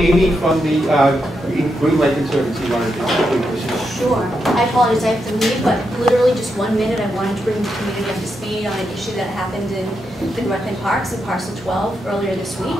Amy from the uh, Greenway Conservancy wanted to with you. Sure. I apologize, I have to leave, but literally just one minute, I wanted to bring the community up to speed on an issue that happened in, in Rutland Parks in parcel 12 earlier this week.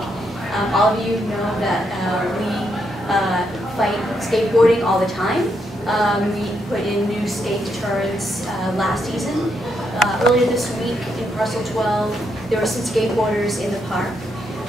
Um, all of you know that uh, we uh, fight skateboarding all the time. Um, we put in new skate deterrents uh, last season. Uh, earlier this week in parcel 12, there were some skateboarders in the park.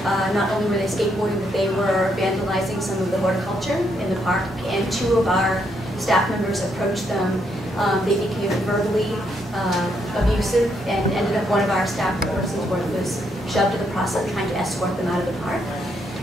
Uh, not only were they skateboarding, but they were vandalizing some of the horticulture in the park. And two of our staff members approached them. Um, they became verbally uh, abusive and ended up one of our staff persons was shoved to the process trying to escort them out of the park.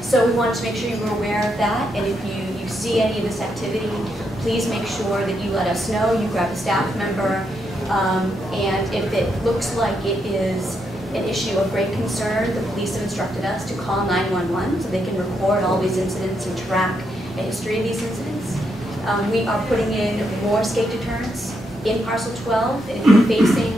So we wanted to make sure you were aware of that. And if you, you see any of this activity, please make sure that you let us know. You grab a staff member. Um, and if it looks like it is an issue of great concern, the police have instructed us to call 911 so they can record all these incidents and track a history of these incidents. Um, we are putting in more skate deterrents in parcel 12. And if you're facing,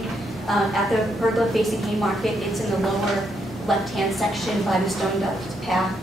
um, at the pergola facing Haymarket, it's in the lower left-hand section by the stone dust path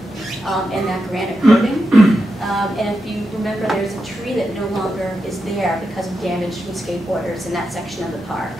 um, and that granite curving. Um, and if you remember, there's a tree that no longer is there because of damage from skateboarders in that section of the park.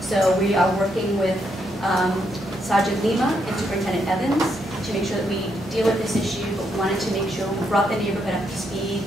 So we are working with um, Sergeant Lima and Superintendent Evans to make sure that we deal with this issue, but wanted to make sure we brought the neighborhood up to speed.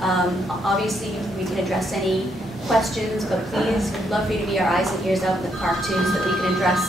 Um, obviously, we can address any questions, but please, we'd love for you to be our eyes and ears out in the park too, so that we can address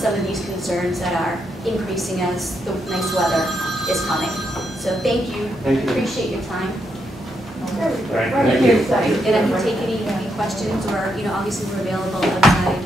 some of these concerns that are increasing as the nice weather is coming. So thank you. Thank you. Appreciate your time. Right, Right here, And I can take any, any questions, or, you know, obviously we're available outside,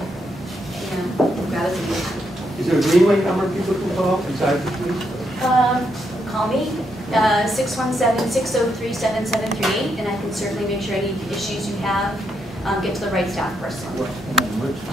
you know, grab us a beer. Is there a Greenway number people can call besides the police? Um, call me, uh, 617-603-7738, and I can certainly make sure any issues you have, um, get to the right staff person.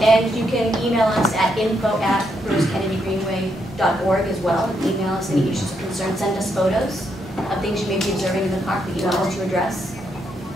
And you can email us at info at info@rosekennedygreenway.org as well. Email us any issues or concerns, send us photos of things you may be observing in the park that you want us to address.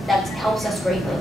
That helps us greatly.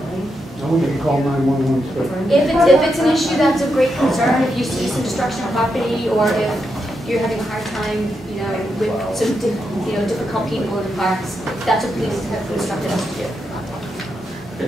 No, you can call 911. If it's, if it's an issue that's of great concern, if you see some destruction of property, or if you're having a hard time, you know, with some, di- you know, difficult people in the parks, that's what police have instructed us to do.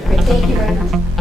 Great, thank you very much.